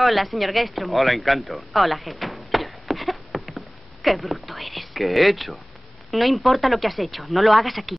Hola, señor Gestrom. Hola, encanto. Hola, jefe. Qué bruto eres. ¿Qué he hecho? No importa lo que has hecho, no lo hagas aquí.